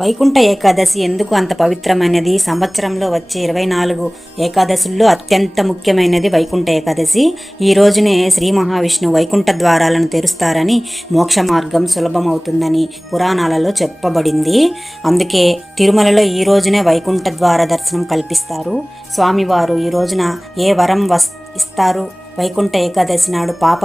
వైకుంఠ ఏకాదశి ఎందుకు అంత పవిత్రమైనది? సంవత్సరంలో వచ్చే ఇరవై నాలుగు ఏకాదశుల్లో అత్యంత ముఖ్యమైనది వైకుంఠ ఏకాదశి. ఈ రోజునే శ్రీ మహావిష్ణు వైకుంఠ ద్వారాలను తెరుస్తారని మోక్ష మార్గం సులభమవుతుందని పురాణాలలో చెప్పబడింది. అందుకే తిరుమలలో ఈ రోజునే వైకుంఠ ద్వార దర్శనం కల్పిస్తారు. స్వామివారు ఈ రోజున ఏ వరం వస్ ఇస్తారు? వైకుంఠ ఏకాదశి నాడు పాప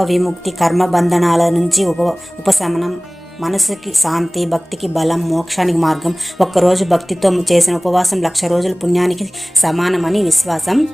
విముక్తి కర్మ బంధనాల నుంచి ఉప ఉపశమనం మనసుకి శాంతి భక్తికి బలం మోక్షానికి మార్గం. ఒక్కరోజు భక్తితో చేసిన ఉపవాసం లక్ష రోజుల పుణ్యానికి సమానమని విశ్వాసం.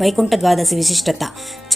వైకుంఠ ద్వాదశి విశిష్టత.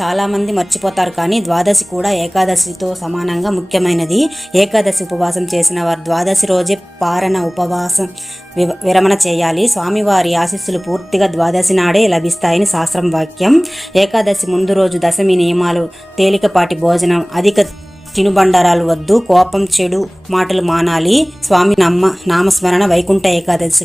చాలామంది మర్చిపోతారు కానీ ద్వాదశి కూడా ఏకాదశితో సమానంగా ముఖ్యమైనది. ఏకాదశి ఉపవాసం చేసిన వారు ద్వాదశి రోజే పారణ ఉపవాసం వివ- విరమణ చేయాలి. స్వామివారి ఆశీస్సులు పూర్తిగా ద్వాదశి నాడే లభిస్తాయని శాస్త్రం వాక్యం. ఏకాదశి ముందు రోజు దశమి నియమాలు తేలికపాటి భోజనం అధిక తినుబండారాలు వద్దు కోపం చెడు మాటలు మానాలి. స్వామి నమ్మ నామస్మరణ వైకుంఠ ఏకాదశి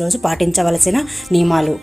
రోజు పాటించవలసిన నియమాలు.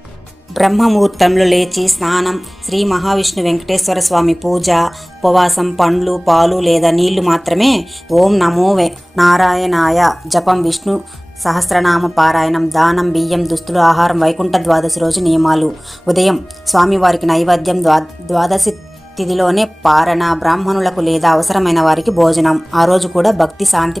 బ్రహ్మముహూర్తంలో లేచి స్నానం శ్రీ మహావిష్ణు వెంకటేశ్వర స్వామి పూజ ఉపవాసం పండ్లు పాలు లేదా నీళ్ళు మాత్రమే. ఓం నమో నారాయణాయ. జపం విష్ణు సహస్రనామ పారాయణం దానం బియ్యం దుస్తులు ఆహారం వైకుంఠ ద్వాదశి రోజు నియమాలు. ఉదయం స్వామివారికి నైవేద్యం ద్వా ద్వాదశి తిథిలోనే పారణ బ్రాహ్మణులకు లేదా అవసరమైన వారికి భోజనం. ఆ రోజు కూడా భక్తి శాంతి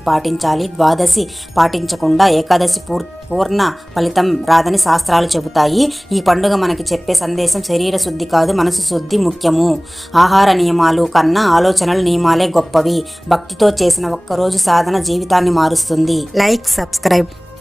పాటించాలి. ద్వాదశి పాటించకుండా ఏకాదశి పూర్ పూర్ణ ఫలితం రాదని శాస్త్రాలు చెబుతాయి. ఈ పండుగ మనకి చెప్పే సందేశం శరీర శుద్ధి కాదు మనసు శుద్ధి ముఖ్యము. ఆహార నియమాలు కన్నా ఆలోచనల నియమాలే గొప్పవి. భక్తితో చేసిన ఒక్కరోజు సాధన జీవితాన్ని మారుస్తుంది. Like subscribe.